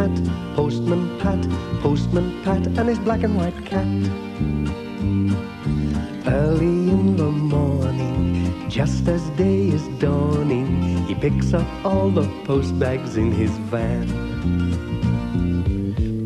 Pat, Postman Pat, Postman Pat, and his black and white cat. Early in the morning, just as day is dawning, he picks up all the post bags in his van.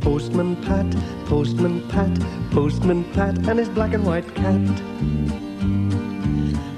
Postman Pat, Postman Pat, Postman Pat, and his black and white cat.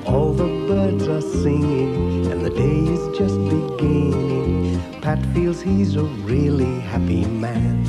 All the birds are singing, feels he's a really happy man.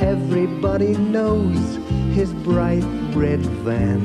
Everybody knows his bright red van.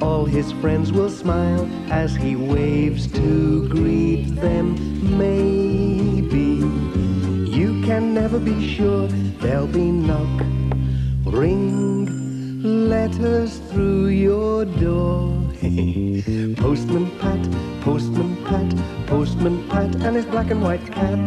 All his friends will smile as he waves to greet them. Maybe you can never be sure there'll be knock, ring, letters through your door. Postman Pat, Postman Pat, Postman Pat, and his black and white cat.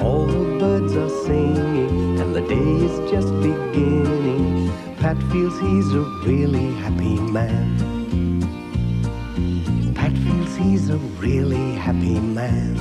All the birds are singing, and the day is just beginning. Pat feels he's a really happy man. Pat feels he's a really happy man.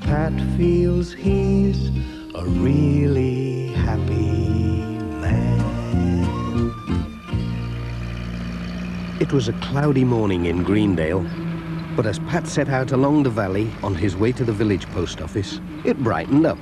Pat feels he's a really happy It was a cloudy morning in Greendale, but as Pat set out along the valley on his way to the village post office, it brightened up.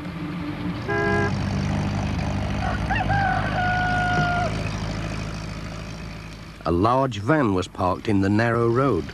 A large van was parked in the narrow road.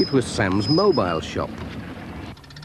It was Sam's mobile shop.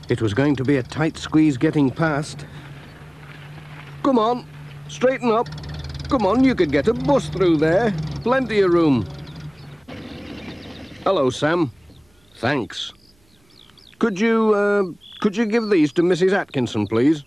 It was going to be a tight squeeze getting past. Come on, straighten up. Come on, you could get a bus through there. Plenty of room. Hello, Sam. Thanks. Could you, uh, could you give these to Mrs. Atkinson, please?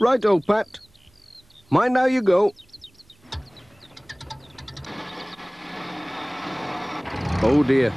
Right, old Pat. Mind how you go. Oh dear.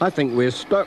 I think we're stuck.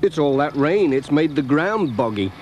It's all that rain. It's made the ground boggy.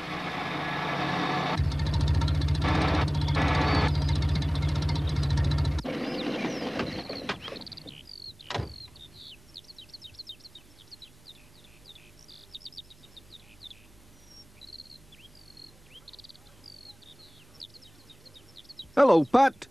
Hello, Pat.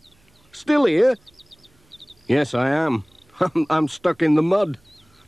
Still here? Yes, I am. I'm, I'm stuck in the mud.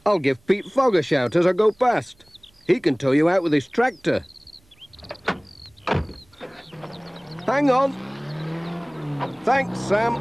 I'll give Pete Fogg a shout as I go past. He can tow you out with his tractor. Hang on. Thanks, Sam.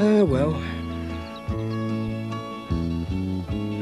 Ah, well.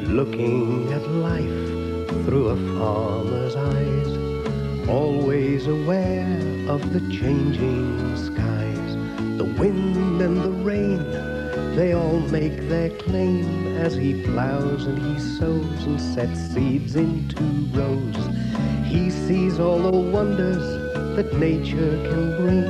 Looking at life through a farmer's eyes, always aware of the changing skies, the wind and the rain, they all make their claim as he plows and he sows and sets seeds into rows. He sees all the wonders that nature can bring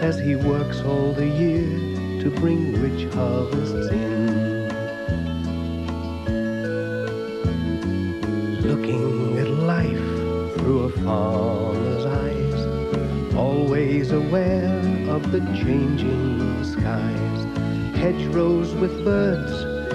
as he works all the year to bring rich harvests in. Looking through a farmer's eyes, always aware of the changing skies. Hedgerows with birds,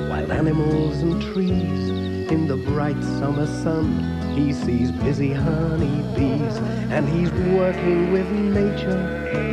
wild animals and trees. In the bright summer sun, he sees busy honeybees, and he's working with nature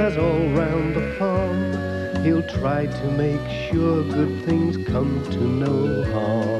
as all round the farm. He'll try to make sure good things come to no harm.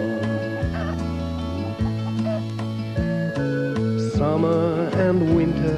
Summer and winter,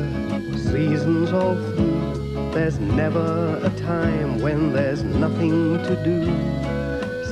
seasons all through, there's never a time when there's nothing to do.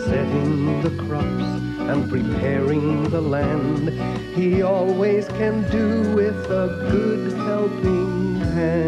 Setting the crops and preparing the land, he always can do with a good helping hand.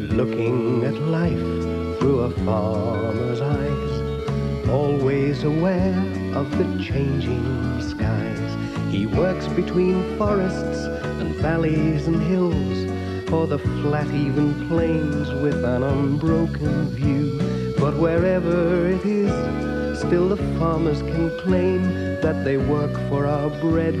Looking at life through a farmer's eyes, always aware of the changing skies. He works between forests and valleys and hills, or the flat even plains with an unbroken view. But wherever it is, still the farmers can claim that they work for our bread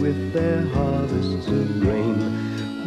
with their harvests of grain.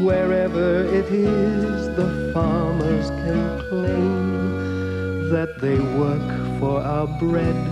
Wherever it is, the farmers can claim that they work for our bread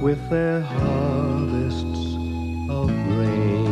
with their harvests of grain.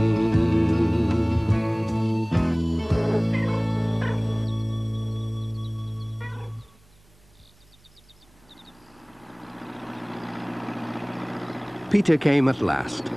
Peter came at last.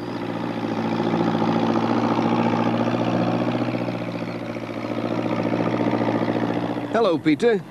Hello, Peter.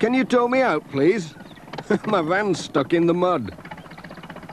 Can you tow me out, please? My van's stuck in the mud.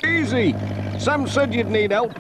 Easy. Sam said you'd need help.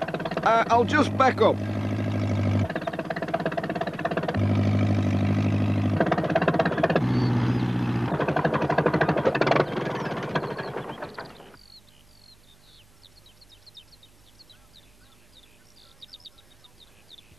Uh, I'll just back up.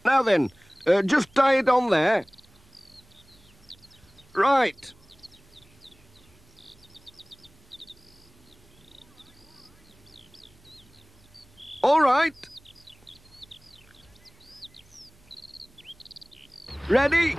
Now then, uh, just tie it on there. Right. All right. Ready?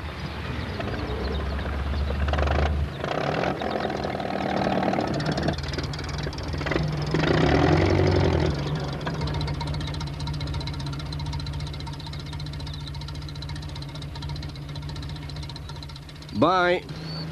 Bye.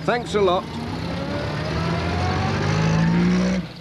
Thanks a lot.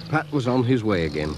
Pat was on his way again.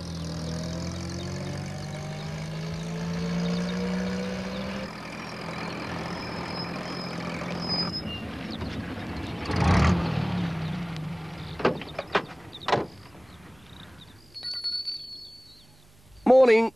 Morning.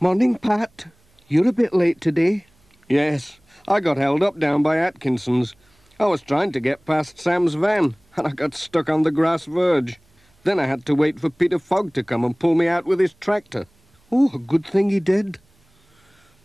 Morning, Pat. You're a bit late today. Yes, I got held up down by Atkinson's. I was trying to get past Sam's van, and I got stuck on the grass verge. Then I had to wait for Peter Fogg to come and pull me out with his tractor. Oh, a good thing he did.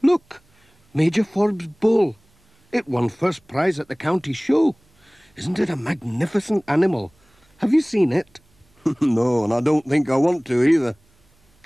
Look, Major Forbes' bull. It won first prize at the county show. Isn't it a magnificent animal? Have you seen it? no, and I don't think I want to either.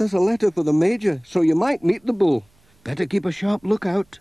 There's a letter for the Major, so you might meet the bull. Better keep a sharp lookout.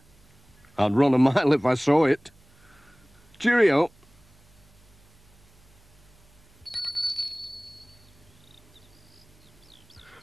I'd run a mile if I saw it. Cheerio.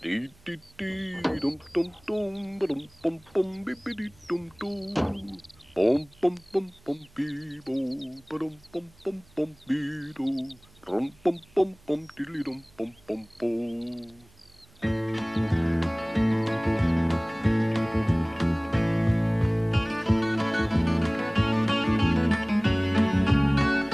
Dee dum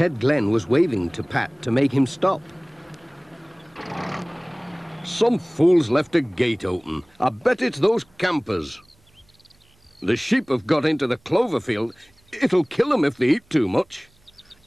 Ted Glen was waving to Pat to make him stop. Some fool's left a gate open. I bet it's those campers. The sheep have got into the clover field. It'll kill them if they eat too much.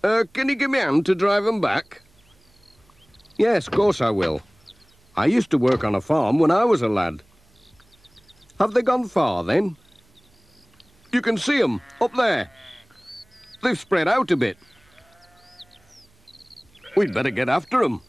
Uh, can you give me a hand to drive them back? Yes, of course I will. I used to work on a farm when I was a lad. Have they gone far, then? You can see them, up there. They've spread out a bit. We'd better get after after 'em.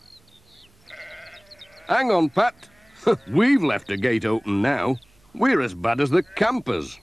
Hang on, Pat. We've left a gate open now. We're as bad as the campers.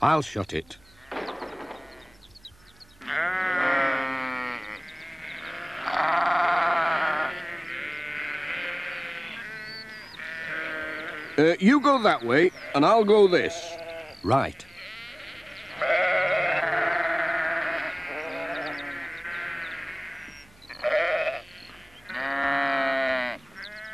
I'll shut it. Uh, you go that way, and I'll go this. Right.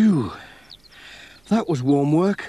Phew. That was warm work.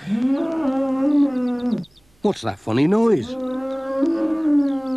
What's that funny noise?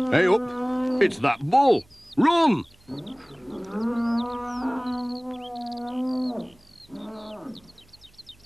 Hey up! It's that bull! Run!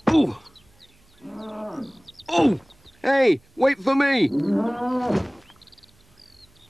Oh! Oh! Hey, wait for me!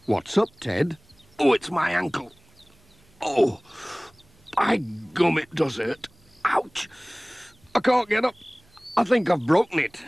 What's up, Ted? Oh, it's my ankle. Oh, by gum, it does hurt. Ouch! I can't get up. I think I've broken it.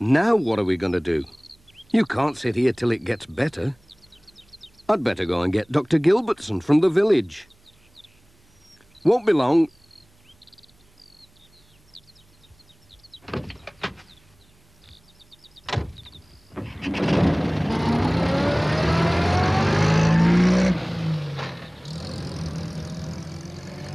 Now what are we going to do? You can't sit here till it gets better. I'd better go and get Dr. Gilbertson from the village. Won't be long.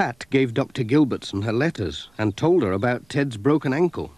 Pat gave Dr. Gilbertson her letters and told her about Ted's broken ankle.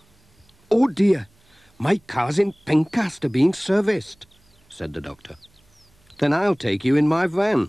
Oh dear, my car's in Pencaster being serviced, said the doctor. Then I'll take you in my van.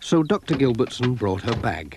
So Dr. Gilbertson brought her bag.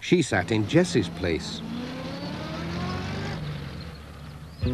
She sat in Jess's place Ted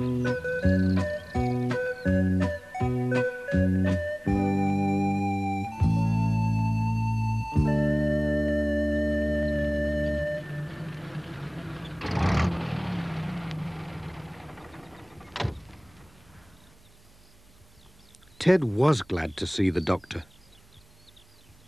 was glad to see the doctor.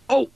Oh!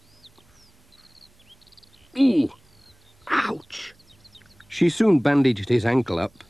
Ooh! Ouch! She soon bandaged his ankle up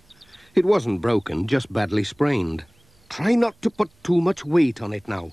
it wasn't broken, just badly sprained. Try not to put too much weight on it now.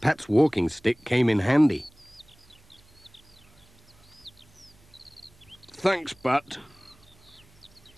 Pat's walking stick came in handy. Thanks, Pat.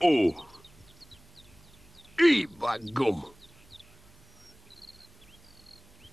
Oh. Eat by gum.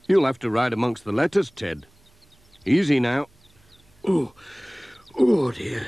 You'll have to ride amongst the letters, Ted. Easy now. Oh, oh dear.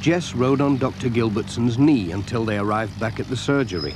Jess rode on Dr. Gilbertson's knee until they arrived back at the surgery.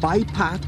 Pat.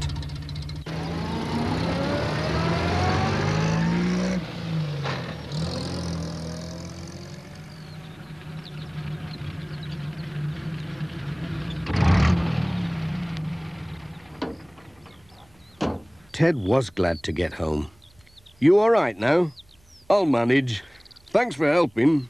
Ted was glad to get home. You all right now? I'll manage. Thanks for helping.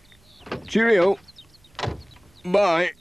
Cheerio. Bye.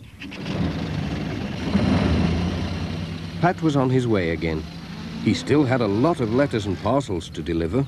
Pat was on his way again. He still had a lot of letters and parcels to deliver.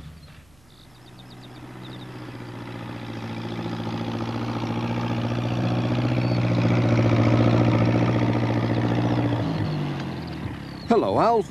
Hello, Alf.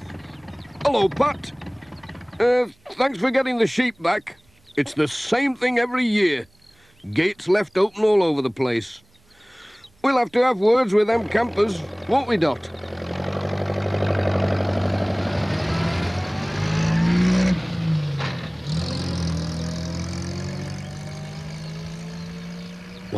Hello, Pat. Uh, thanks for getting the sheep back. It's the same thing every year. Gates left open all over the place. We'll have to have words with them campers, won't we, Dot?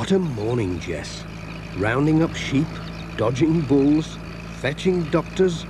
What a morning, Jess. Rounding up sheep, dodging bulls, fetching doctors.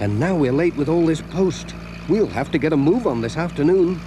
And now we're late with all this post. We'll have to get a move on this afternoon.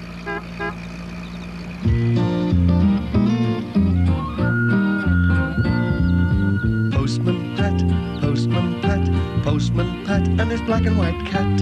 Postman Pat, Postman Pat, Postman Pat and his black and white cat.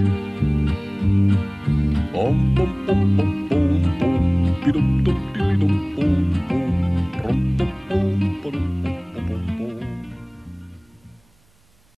Boom, boom, boom, boom, boom, boom, dum dum dum dum boom, boom.